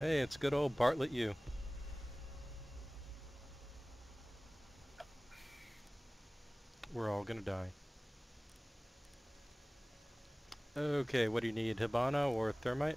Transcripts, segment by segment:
Hey, it's good old Bartlett U. We're all gonna die. Okay, what do you need? Hibana or Thermite?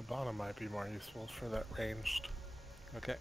Hibana might be more useful for that ranged. Okay.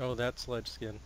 Oh, that sledge skin.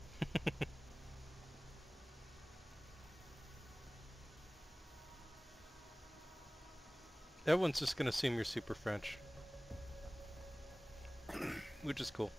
Everyone's just gonna assume you're super French. Which is cool.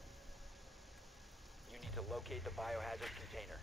You need to locate the biohazard container.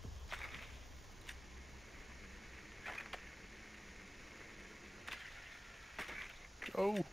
Go!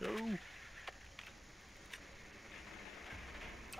Go!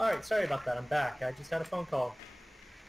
Alright, sorry about that. I'm back. I just had a phone call.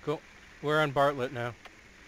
Cool. We're on Bartlett now.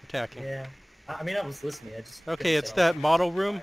Attacking. Yeah. I, I mean, I was listening. I just. Okay, it's say that model room.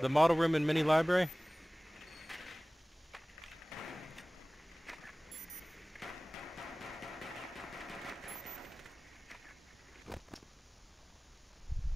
The model room and mini library.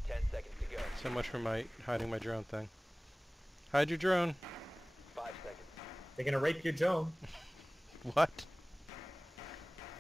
Ten seconds to go. So much for my hiding my drone thing. Hide your drone. Five seconds. They're gonna rape your drone. What?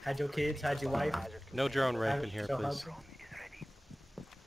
Hide your kids, hide your wife. No drone located. rape in here, please. hug.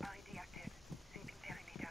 ID active. Syncing perimeter.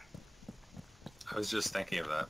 I was just thinking of that.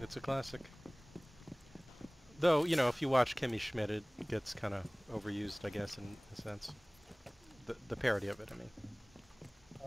It's a classic. Though, you know, if you watch Kimmy Schmidt, it gets kind of overused, I guess, in a sense. The, the parody of it, I mean.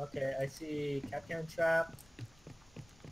Okay, I see Kapkan trap.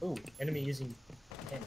Ooh, enemy using camera.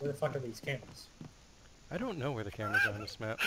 Where the fuck are these cameras? I don't know where the cameras are on this map.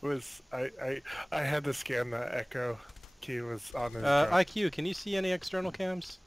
Was I, I I had to scan the echo key was on his Uh, drone. IQ, can you see any external cams?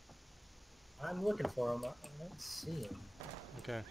I'm looking for them. I don't see them. Okay.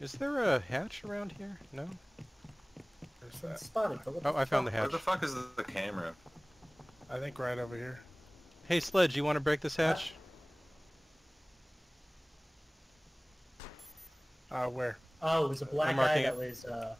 Is there a hatch around here? No? Where's that? Spotted, but Oh, I found the hatch. Where hatch. the fuck is the, the camera? I think right over here. Hey, Sledge, you want to break this hatch? Uh, where? Oh, it was a black guy that it. was uh,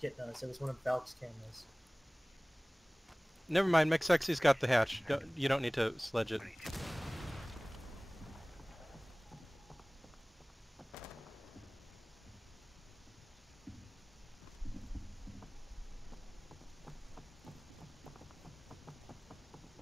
getting us. It was one of Valk's cameras. Never mind, McSexy's got the hatch. Don't, you don't need to sledge it.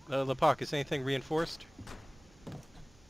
Uh, Lepak, is anything reinforced?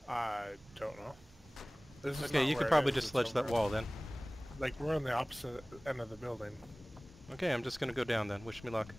I don't know. This Okay, you could probably just sledge that wall then. Like we're on the opposite end of the building. Okay, I'm just gonna go down then. Wish me luck.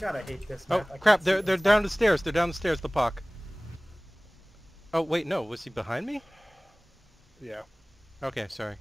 God, I hate this Oh. I crap! They're they're down the stairs. They're down the stairs. the Lepak. Oh wait, no. Was he behind me? Yeah. Okay, sorry.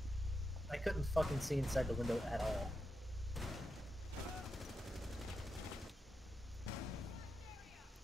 I couldn't fucking see inside the window at all.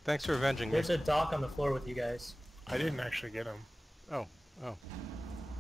Thanks for avenging me. There's a dock on the floor with you guys. I didn't actually get him. Oh, oh.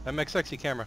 That makes sexy camera.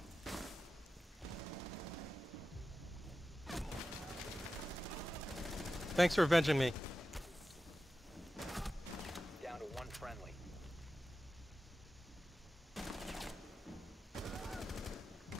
Thanks for avenging me. Down to one friendly.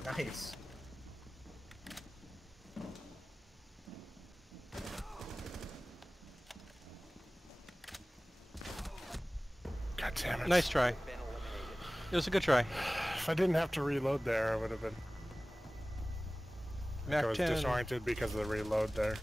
Nice. God damn it. Nice try. It was a good try. If I didn't have to reload there, I would have been. I Mac was 10. disoriented because of the reload there.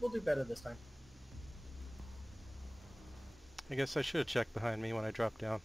We'll do better this time. I guess I should have checked behind me when I dropped down.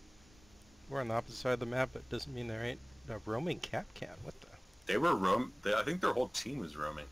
We're on the opposite side of the map, but it doesn't mean there ain't a roaming Kapkan. What the? They were roam. They, I think their whole team was roaming.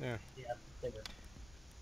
Yeah. Yeah, they were.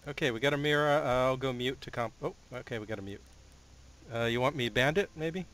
Okay, we got a Mira. Uh, I'll go mute to comp. Oh, okay, we got a mute. Uh, you want me bandit, maybe?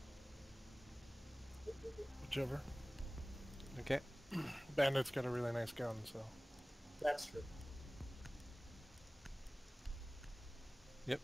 Whichever. Okay. Bandit's got a really nice gun, so. That's true. Yep.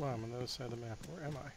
Well, I'm on the other side of the map. Where am I?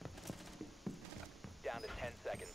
Down to 10 seconds.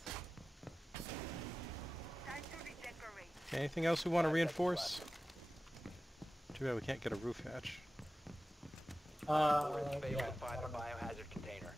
Time to redecorate. Anything else we want to reinforce? Too bad we can't get a roof hatch. Uh, Four yeah. find I the don't know. biohazard container.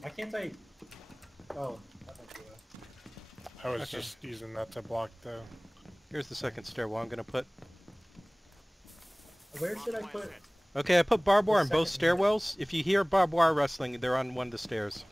Why can't I? Oh, that might be a- I was Okay. just using that to block the. Here's the second stairwell. I'm gonna put. Where should I put? Okay, I put barbed wire on both second stairwells. If you hear barbed wire rustling, they're on one of the stairs.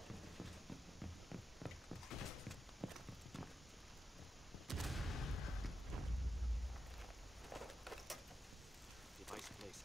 Device placed.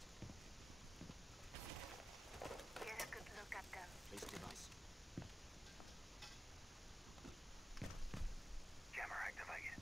Get a good look at them. Place device. Jammer activated.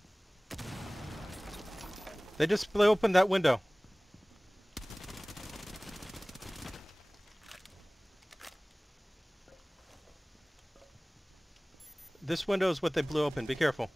They just they opened that window. This window is what they blew open. Be careful.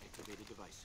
Activated device.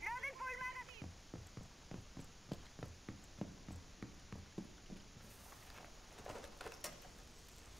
Loading full magazine.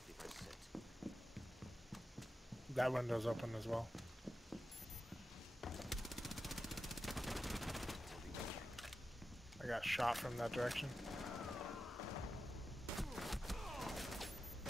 Device set. That window's open as well. Got shot from that direction.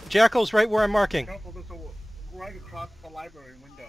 Jackal's right where I'm marking. Careful, there's a right across the library window.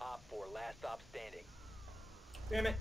Op 4, last stop standing. Damn it.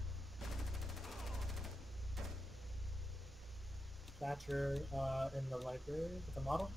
Thatcher uh, in the library with the model.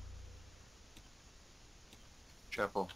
Chapel.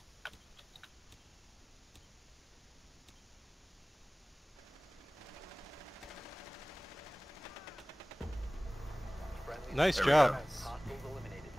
Nice There job. Nice. Hostiles eliminated.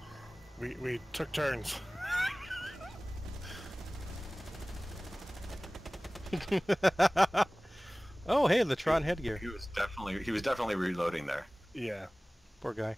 We we took turns. oh, hey, the Tron headgear. He was definitely he was definitely reloading there. Yeah. Poor guy.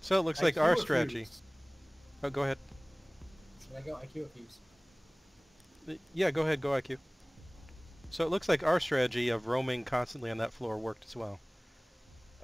So it looks like our strategy. fuse? Oh, go ahead. Should I go IQ or fuse? Yeah, go ahead, go IQ. So it looks like our strategy of roaming constantly on that floor worked as well.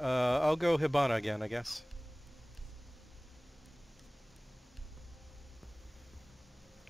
Uh, I'll go Hibana again, I guess.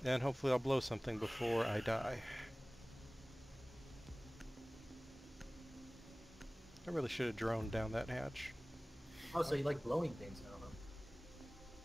And hopefully I'll blow something before I die. I really should have droned down that hatch. Oh, so you like blowing things now, huh?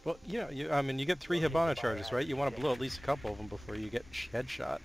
Well, yeah, you, I mean, you get three Hibana charges, right? You want to blow at least a couple of them before you get headshot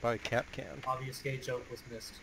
by a Kapkan. Obvious joke was missed.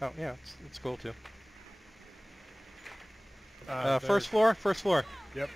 Oh, yeah, it's, it's cool too. Uh, Uh, first floor, first floor. Yep.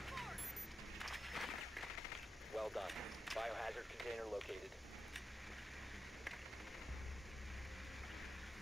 Well done. Biohazard container located.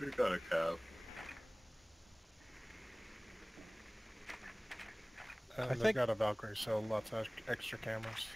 We got a cab. And I they've think- got a Valkyrie, so lots of extra cameras.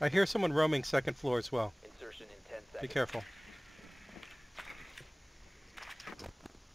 I hear someone roaming second floor as well. Insertion in 10 seconds. Be careful.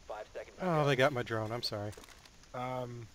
5 seconds. to Oh, go. they got my drone. I'm sorry. Um,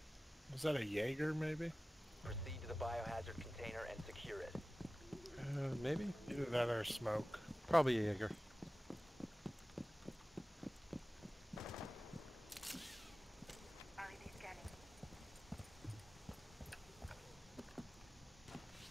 is that a Jaeger maybe? Proceed to the biohazard container and secure it. Uh, maybe? Either that or smoke. Probably a Jaeger. LED scanning.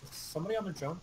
Is somebody on the drone?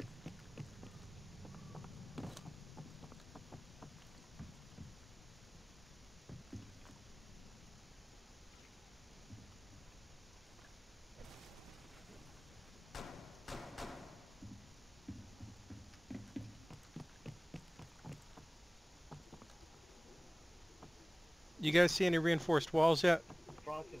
You guys see any reinforced walls yet? Cross is.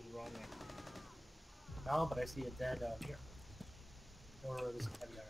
No, but I see a dead uh, here. Or this heavy iron.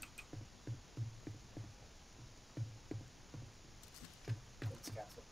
It's castle.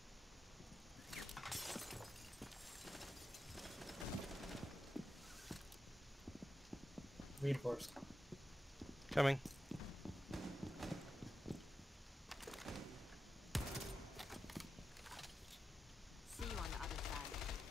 Reinforced. Coming.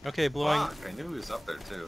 Okay, blowing. Fuck, I knew he was up there too.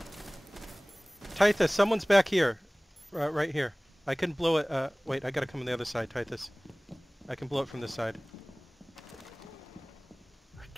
Tithus, someone's back here. Uh, right here. I can blow it. Uh, wait, I gotta come on the other side, Tithus. I can blow it from this side.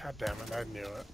God damn it, I knew it.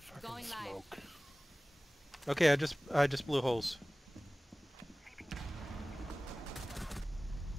Fucking Going live. smoke. Okay, I just I just blew holes.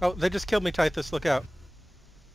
Oh, they just killed me, Tithus. Look out.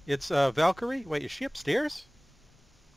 It's uh, Valkyrie. Wait, is she upstairs?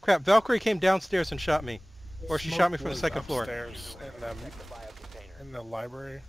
Crap, Valkyrie came downstairs and shot me. Or she shot me from the Was second floor. Upstairs in the, Protect the bio container. in the library.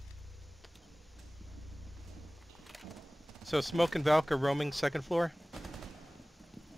So Smoke and Valk are roaming second floor.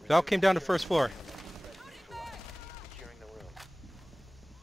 Valk came down to first floor. Securing the room.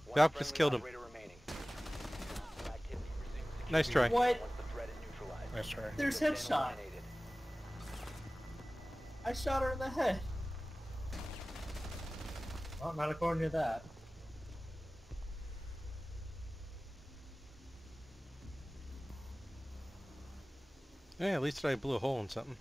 One Valk just killed him. operator remaining. Activity resumes Nice try. What? Once the threat is neutralized. Nice try. There's You have headshot. I shot her in the head. Well, not according to that. Yeah, at least I blew a hole in something.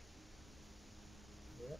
Yep.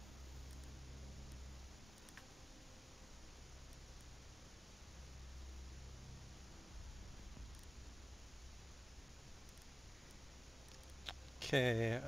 Okay, uh,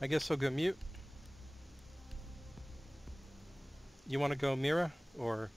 I guess I'll go mute. You want to go Mira, or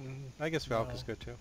Mm, I guess Valk is No. good too.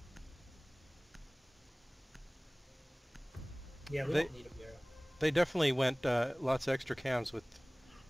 Yeah, we They- don't need a Mira. They definitely went uh, lots of extra cams with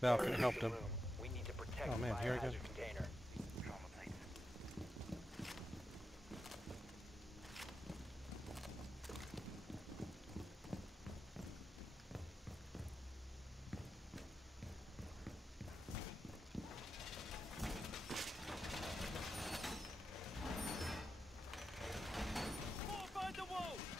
Valk and helped them. We need to protect Oh, man, here again. biohazard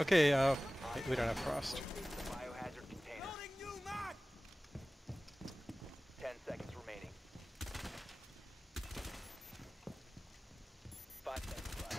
Okay, uh, we don't have frost. Locate the biohazard container. Ten seconds remaining. Five seconds left.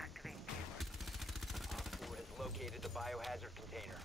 Activating camera. Op 4 has located the biohazard container.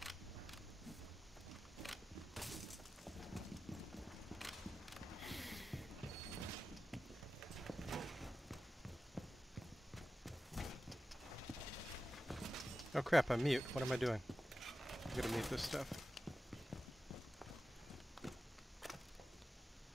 Oh crap, I'm mute. What am I doing? I'm gonna mute this stuff.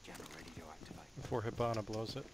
Jammer ready to activate. Before Hibana blows it.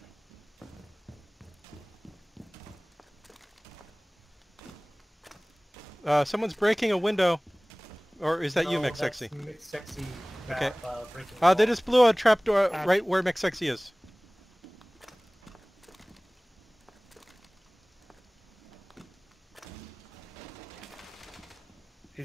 Uh, someone's breaking a window. Or is that you, No, McSexy? that's McSexy. Okay. Uh, Uh, they just blew a trapdoor Ah. right where McSexy is.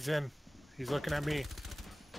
He's in. He's looking at me.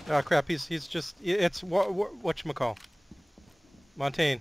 Oh crap, he's he's just it's what what you whatchamacall. Montaigne.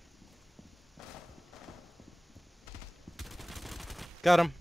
Got him.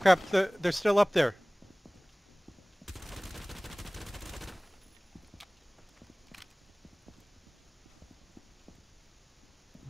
Crap, they're, they're still up there.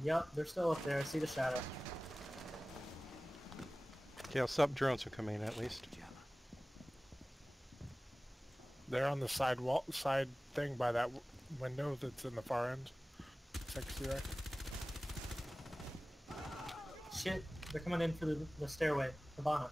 Yep, they're still up there. I see the shadow. Okay, I'll stop drones from coming in at least. They're on the side wall, side thing by that window that's in the far end. Sexy there. Shit, they're coming in for the, stairway. the stairway. Cabana.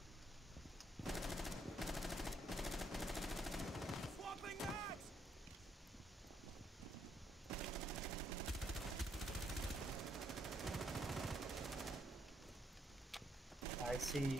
I see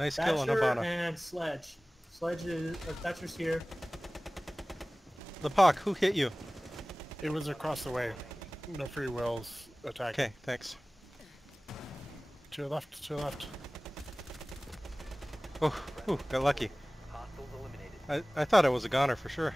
Nice kill on Thatcher Hibana. and Sledge. Sledge is, uh, Thatcher's here. Lepak, who hit you? It was across the way. No free wills attack. Okay, thanks. To the left, to the left. Oh, whew, got lucky. Hostiles eliminated. I, I thought I was a goner for sure.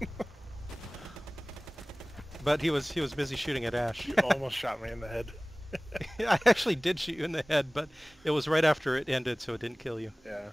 but he was he was busy shooting at Ash. You almost shot me in the head. I actually did shoot you in the head, but it was right after it ended, so it didn't kill you. Yeah.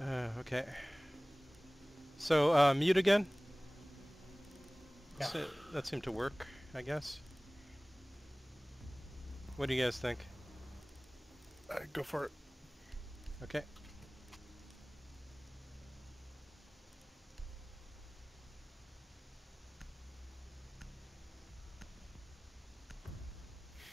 Uh, okay. So, uh, mute again? Yeah. So, that seemed to work, I guess. What do you guys think? Uh, go for it. Okay.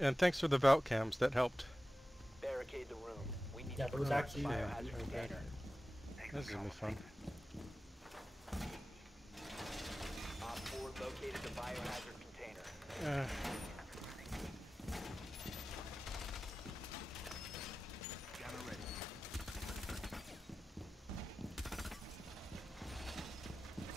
And thanks for the Valk cams, that helped. Barricade the room. We need Yeah, to protect actually- the Yeah, biohazard container. This is gonna be fun. Op 4 located the biohazard container. Uh,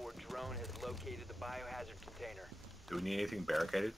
4 drone has located the biohazard container. Do we need anything barricaded?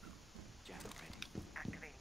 Jammer ready. Activating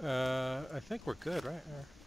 camera. uh, I think we're good, right?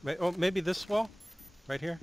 Or, oh, maybe this wall? Right here?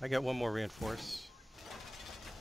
I got one more reinforce.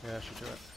Yeah, I should do it.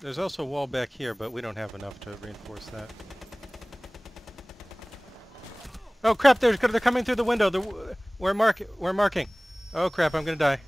There's also a wall back here, but we don't have enough to reinforce that. Oh crap! They're they're coming through the window. They're, we're mark we're marking. Oh crap! I'm gonna die.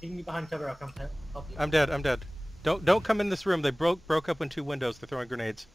You can get behind cover. I'll come he- help you. I'm dead. I'm dead. Don't don't come in this room. They broke broke up in two windows. They're throwing grenades.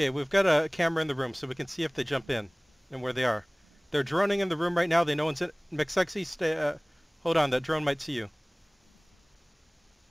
Okay, we've got a camera in the room so we can see if they jump in and where they are. They're droning in the room right now. They know one's in. McSexy, stay. Uh, hold on. That drone might see you.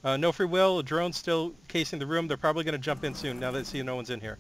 Uh, no free will. A drone still casing the room. They're probably going to jump in soon. Now they see no one's in here.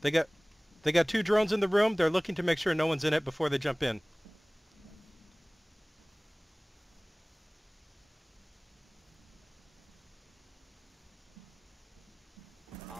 They got, they got two drones in the room. They're looking to make sure no one's in it before they jump in.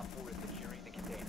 Op 4 is securing the container.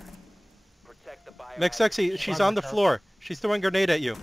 Protect the biohazard McSexy, she's Behind on the the car. floor. She's throwing grenade at you.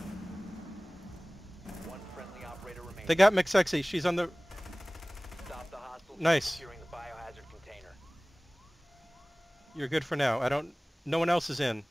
One friendly operator remaining. They got McSexy. She's on the. Stop the hostiles Nice. securing the biohazard container. You're good for now. I don't. No one else is in.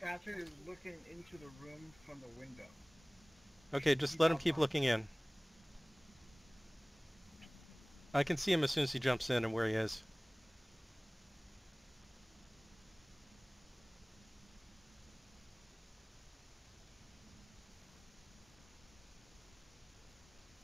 Catherine is looking into the room from the window. Okay, just let him keep looking in. I can see him as soon as he jumps in and where he is.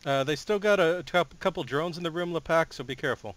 Uh, they still got a tou- couple drones in the room, Lepak, so be careful.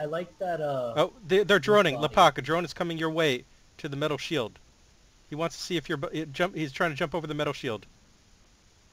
I like that. Uh, Oh, they, they're droning. Lepak, a drone is coming your way to the metal shield. He wants to see if you're... Jump, he's trying to jump over the metal shield.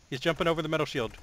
He's jumping over the metal shield.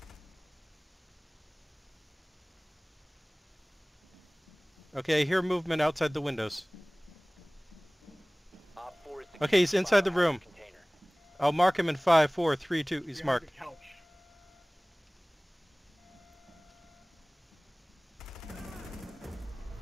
Okay, I hear movement outside the windows. Op 4 is Okay, he's inside the room. I'll mark him in five, four, three, two. He's Behind marked. The couch.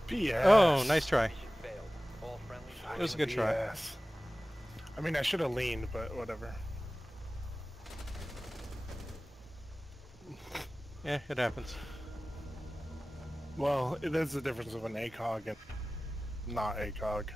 BS. Oh, nice try. Mission failed. All friendlies It was a good try. I mean, I should have leaned, but whatever. Yeah, it happens. Well, it is the difference of an ACOG and not ACOG.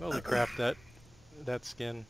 Holy crap, that that skin.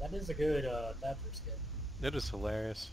that is a good uh, Thatcher skin. It is hilarious.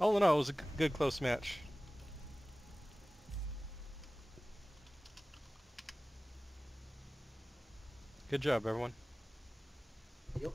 All in all, it was a good close match. Good job, everyone. Yep.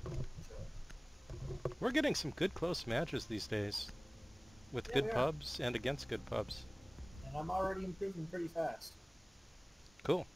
We're getting some good close matches these days. With Yeah, good pubs and against good pubs. And I'm already improving pretty fast. Cool.